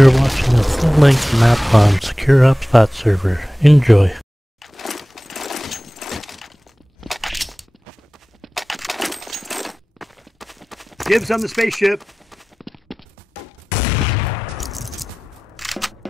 You're watching a full-length map on SecureOps bot server. Enjoy. Dibs on the spaceship.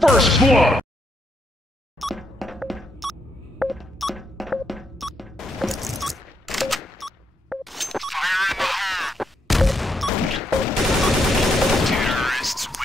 First blood!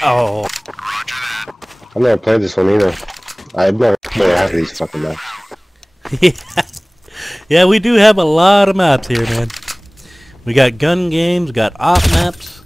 Oh. I've never played this one either. I've never played half of these fucking maps. yeah. yeah, we do have a lot of maps here, man. We got gun games, got op maps.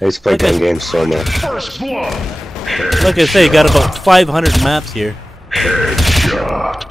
I used to play Okay. gun games so much. Like I say, got about 500 maps here. Headshot!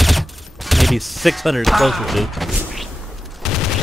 Maybe 600 closer to.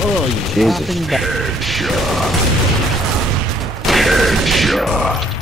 Oh, you Jesus. Headshot! Headshot!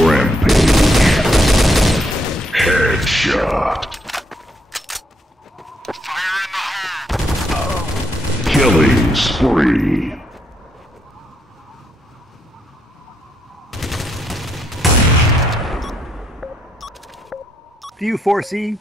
Rampage! Headshot! Killing spree! Few 4C.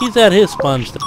He's at his spawn st-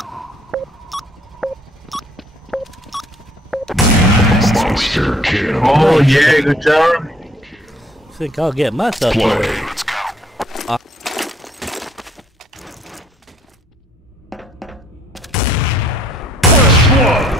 Monster kill! Oh yeah, good job. think I'll get myself Play! one. Let's go! First blood!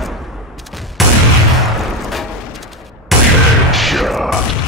Headshot!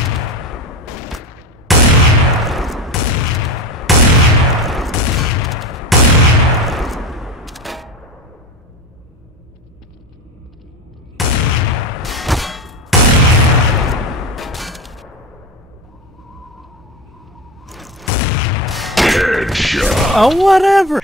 Headshot! Oh, whatever.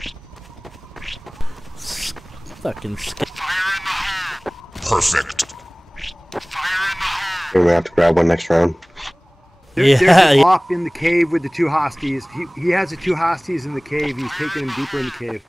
S- Fucking sk- Perfect! We're gonna have to grab one next round. There, Yeah, there's an yeah. op in the cave with the two hosties. He, he has the two hosties in the cave. He's taking them deeper in the cave.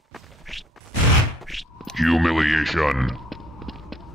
Humiliation!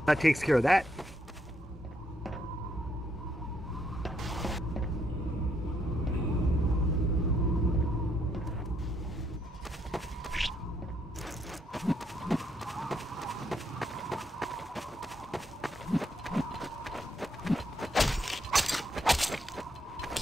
That takes care of that.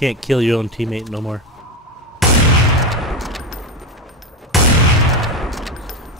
Can't kill your own teammate no more.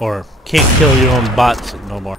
Or can't kill your own bots no more.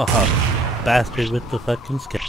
Oh, bastard with the fucking skill.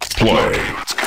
Play!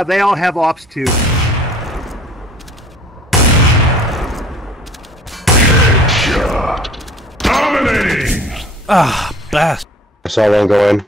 Yeah, they all have ops too. Headshot! Dominating! Ah, bastard. I saw one go in.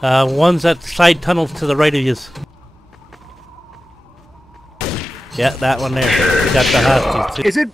Uh, one's at the side tunnels to the right of you. Yeah, that one there. We got the hostage too. Is it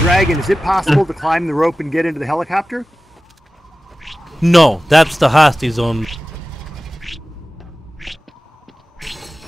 Dragon? Is it possible to climb the rope and get into the helicopter? No, that's the hostage zone.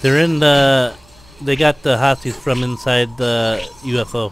They're in the. They got the hostage from inside the UFO.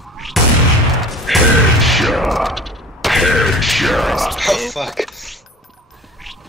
Headshot! Headshot! Oh fuck.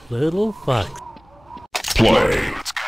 Little fuck. Play! Let's go!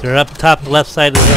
They're up top left side of the.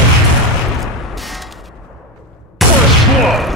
First blood!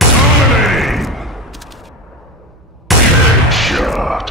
Dominating! Headshot!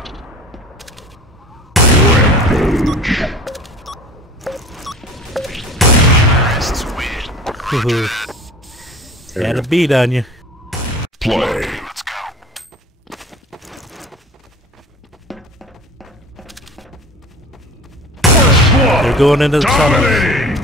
Rampage! Hoo-hoo. There Had we a go. beat on you. Play. First They're going into the tunnel. Dominating.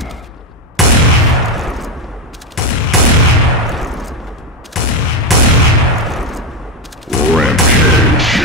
Rampage.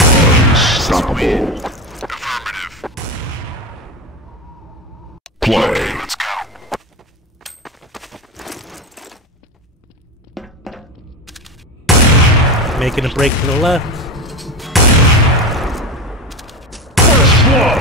Unstoppable. Play. Let's go. Break to the left. First blood.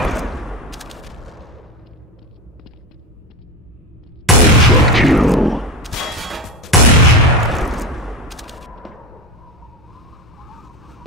Ultra kill.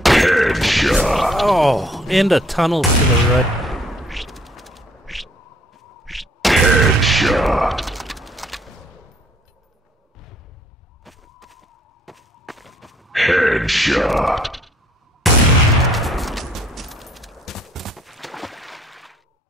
Headshot. Oh, in the tunnel to the right. Headshot. Headshot.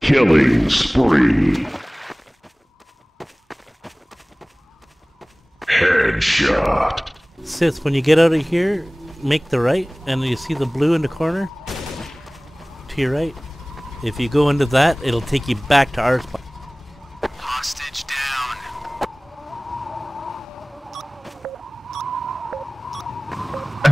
Killing spree. Headshot. Sith, when you get out of here, make the right, and you see the blue in the corner? To your right. If you go into that, it'll take you back to our spot.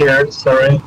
I'm too scared, sorry.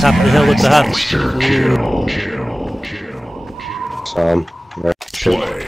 Top of the hill with the hostage. Monster kill. Kill. Kill. Kill. Some. Right. Shoot. Play.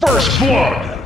First blood.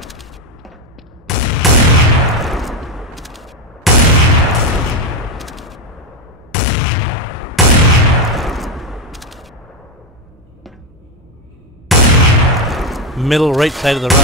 Middle right side of the rock.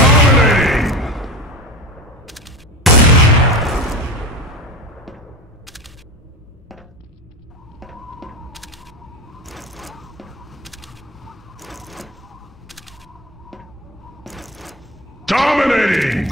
Dominating. Dominating.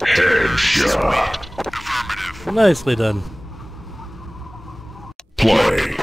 Headshot. Nicely done. Play.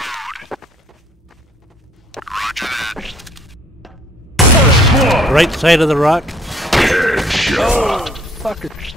First blood. Right side of the rock. Headshot. Fuckers.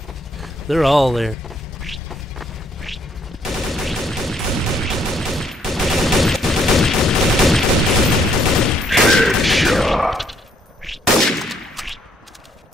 They're all there. Headshot.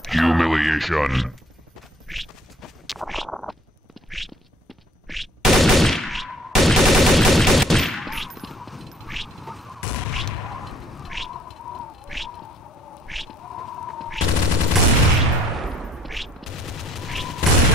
Humiliation.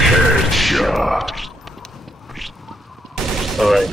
Headshot. Sorry.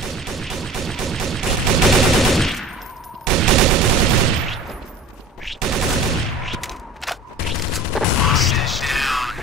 Hostage down.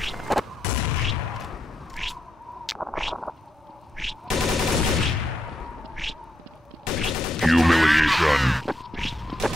Humiliation.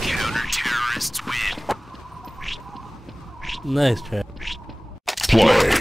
Counter-terrorists win. Nice try. Play.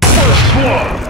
First blood.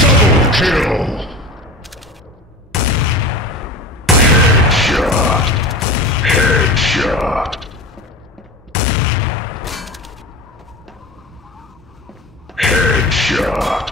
Double kill. Headshot. Headshot. Headshot.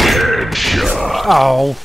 Headshot. Oh.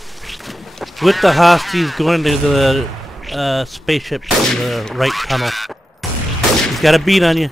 With the hosties going to the uh, spaceship in the right tunnel. He's got a beat on you.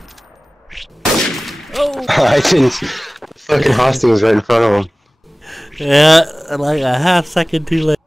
Oh! I didn't. Fucking hosting was right in front of him. Yeah, like a half second too late.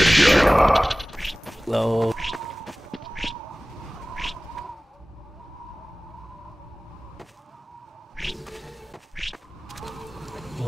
Headshot. Low.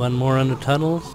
One more on the tunnels.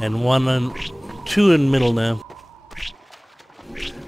And one on, two in middle now.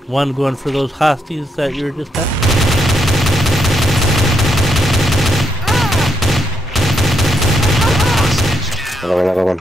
One going for those hosties that you were just at. Another, another one.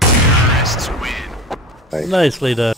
Terrorists win. Nicely done.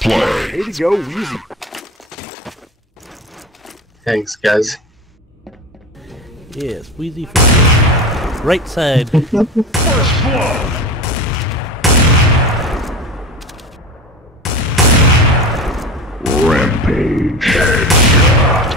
Play. Way to go, Wheezy. Thanks, guys. Yes, Wheezy for Right side. First blood. Rampage. Headshot.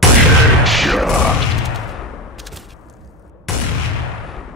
Headshot.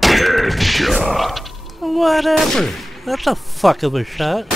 Headshot. Whatever. That's a fuck of a shot.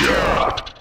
Headshot.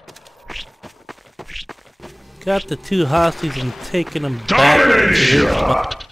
Got the two hostages and taking them back. to Dominating their shot.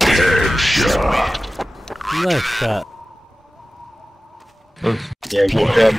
Headshot. Nice shot. Yeah, good job.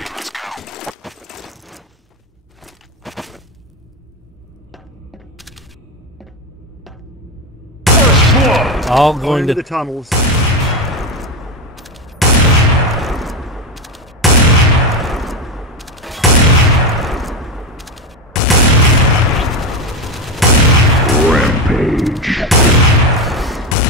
First blood. All Going going into to the tunnels.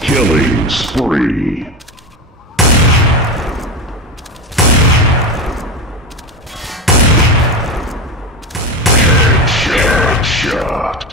Killing spree. Headshot. Shot.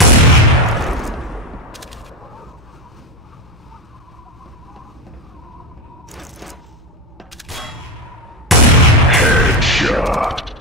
Headshot.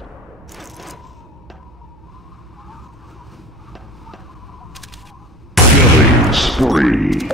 Killing spree.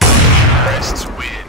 Terrorists win.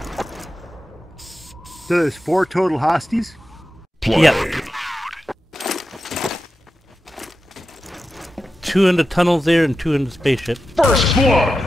So there's four total hosties. Play. Yep. two in the tunnels there and two in the spaceship. First blood.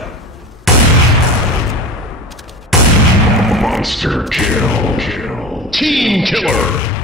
Monster kill. Kill. Team killer.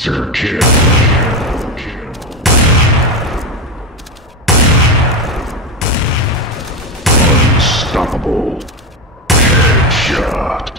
Monster kill. Kill. Kill. Unstoppable. Headshot.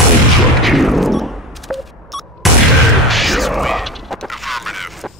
Ultra kill. Headshot. Affirmative.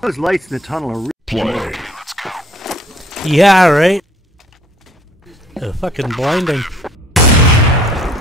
Those lights in the tunnel are. Re- Play. Yeah, right? Fucking blinding.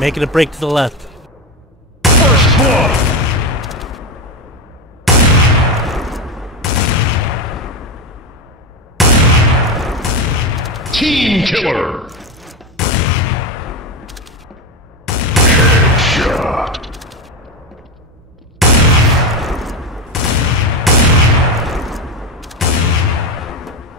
Making a break to the left. First blood. Team killer. Headshot.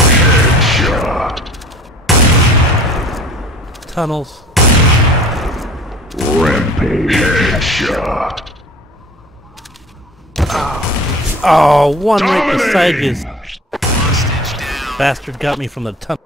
Headshot. Tunnels. Rampage. Headshot. Oh, one right beside you. Bastard got me from the tunnel.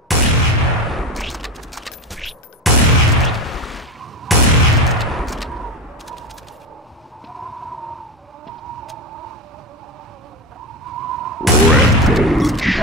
Rampage.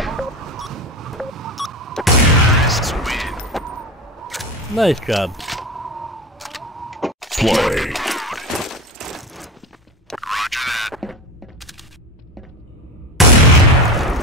Terrorists win. Nice job. Play. Roger that.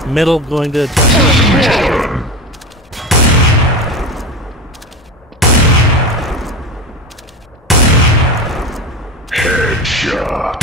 Middle going to. Headshot.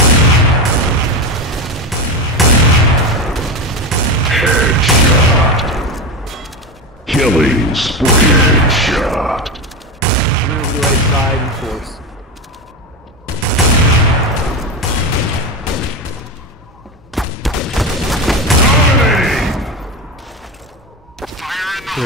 Headshot. Killing spree. Headshot. Coming over the right side in force.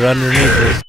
You're underneath.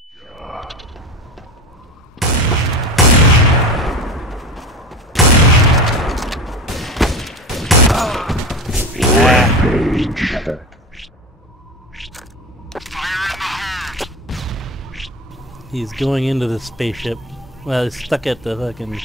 He's going into the spaceship. Well, he's stuck at the fucking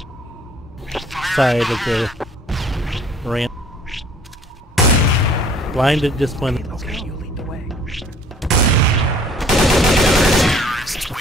side of the ramp. Blinded just went.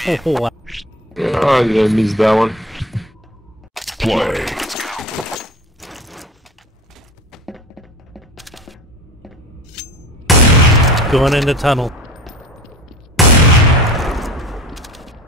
Oh, wow. Oh, I didn't miss that one. Play. Going into tunnel.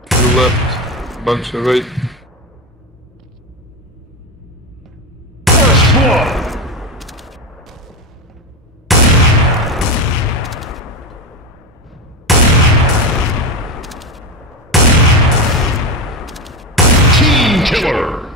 To the left, bunch of right. First blood. Team killer.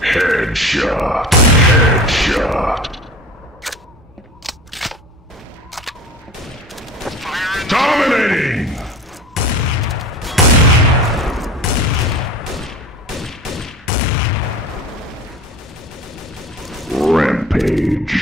Headshot. Headshot. Dominating. Rampage.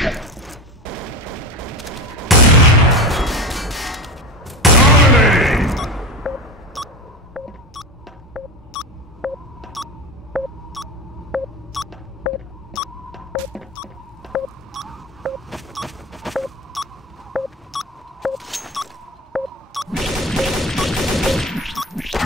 Dominating.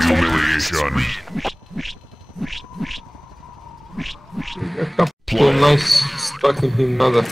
Humiliation. So nice stuck in another.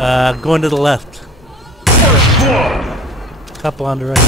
Uh, going to the left. Couple on the right.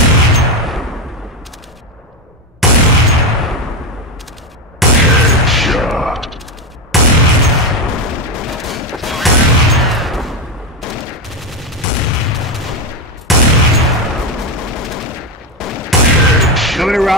Shot.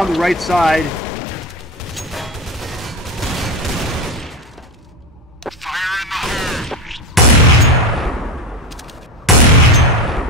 Coming around the right side.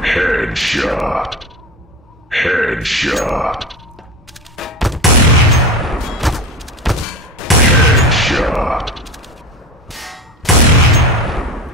Headshot. Headshot. Headshot.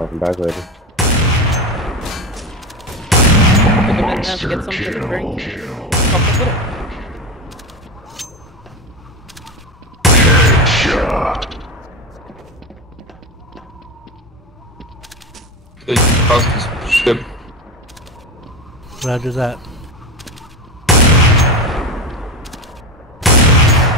Welcome back later. Take a minute now to get Monster something kill. kill. Couple little. Headshot. They past his ship. Roger that.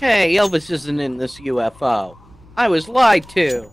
Hey, Elvis isn't in this UFO. I was lied to.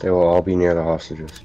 They will all be near the hostages.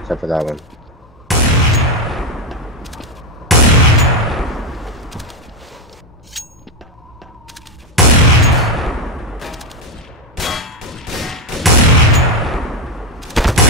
Except for that one.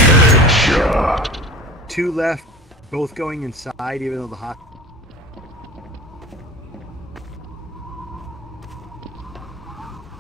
Headshot. Two left, both going inside, even though the hot.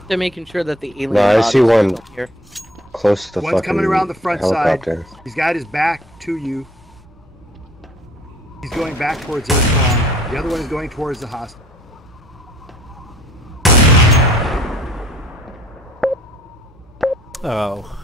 They're making sure that the alien. No, I see one. Here. Close to the One's fucking coming around the front side. He's got his back to you. He's going back towards their spawn. The other one is going towards the hostage. Oh.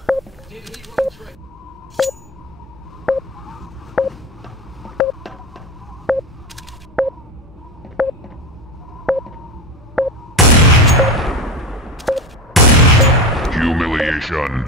Humiliation.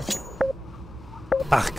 Fuck.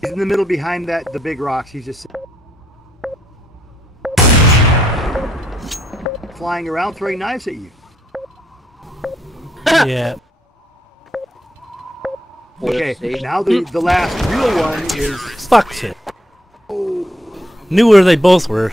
He's in the middle behind that the big rocks. He's just flying around, throwing knives at you. yeah. Okay, now the the last real one is Fuck it. knew where they both were.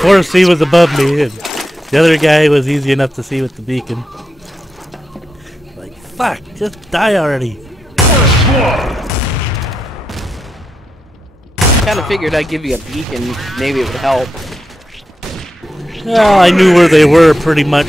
Forrest C was above me, and the other guy was easy enough to see with the beacon. Like, fuck, just die already. First blood. Kind of figured I'd give you a beacon, maybe it would help. Well, I knew where they were pretty much.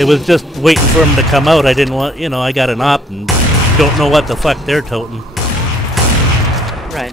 It was just waiting for them to come out. I didn't want, you know, I got an op and don't know what the fuck they're toting. Right.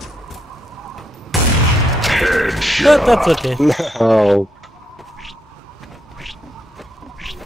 But that's okay. No. Oh.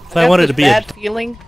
If I wanted to be a bad feeling.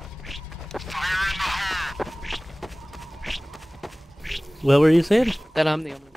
What were you saying? that I'm the only one.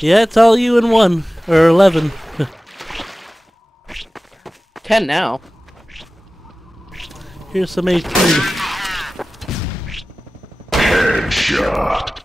Yeah, it's all you and one. Or eleven. Ten now. Here's some HP. Headshot.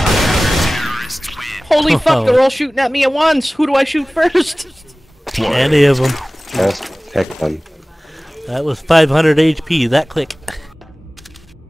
Terrorists win. Holy fuck, Oh. they're all shooting at me at once. Who do I shoot first? Play. Any of them. just pick one. That was 500 HP. That click.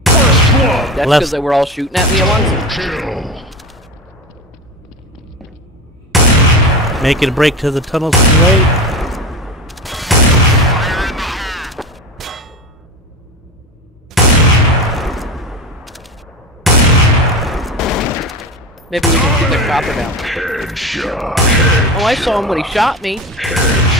That's because they were all shooting at me at once. Kill. Making a break to the tunnels to the right. Maybe we can get their chopper down. Headshot. Oh, I saw him when he shot me. Headshot.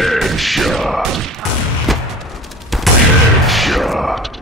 Headshot. Headshot.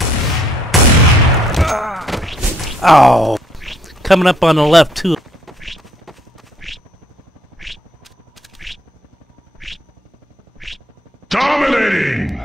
Oh. Coming up on the left, too. Dominating.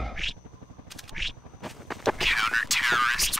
Counter-terrorists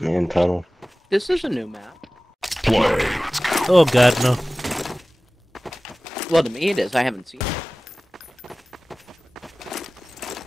win. Man tunnel. This is a new map. Play. Oh, God, no. Well, to me it is. I haven't seen it.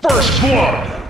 First blood.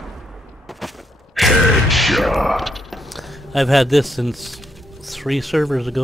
Headshot. I've had this since three servers ago.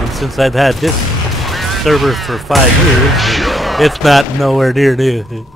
And since I've had this server for five years, it's not nowhere near new.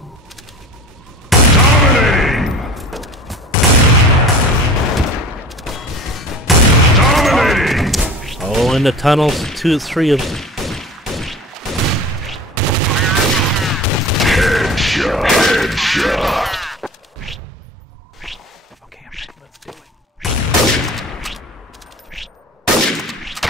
Oh, in the tunnels, two, three of Headshot. Headshot.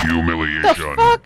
Humiliation. Fuck!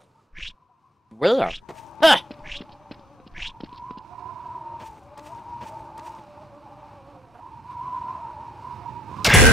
Where? Ah!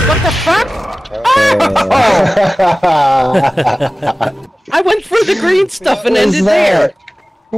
What the fuck? I went through the green stuff and What was ended that? there.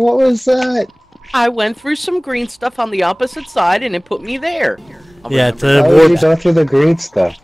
What was that? I went through some green stuff on the opposite side and it put me there. I'll Yeah, remember it's a Why would you go through the green stuff?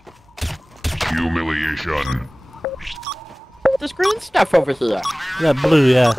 Humiliation. this green stuff over here. That blue, yeah.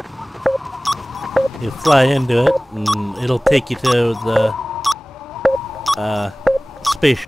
You fly into it, and it'll take you to the uh, space.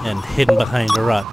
And hidden behind a rock.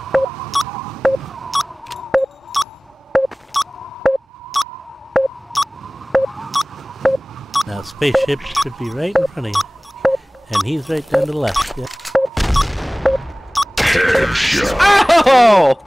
Spaceship should be right in front of you. And he's right down to the left. Yeah. Headshot. Oh!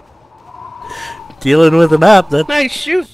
Dealing with an app, that's Nice shoot.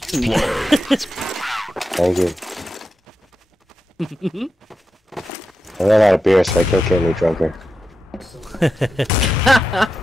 Thank you. I ran out of beer, so I can't get any drunker.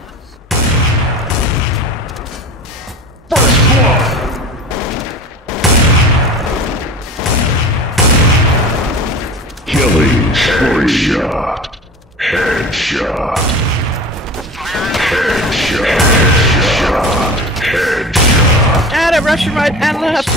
Russian right and left.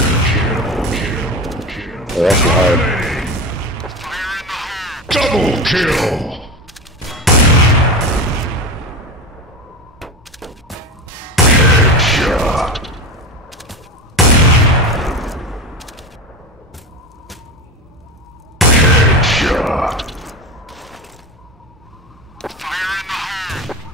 Oh, that's hard. Double kill.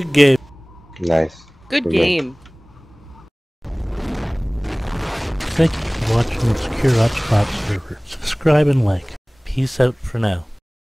Good game. Nice. Good game. Thank you for watching the SecureOps bot server. Subscribe and like. Peace out for now.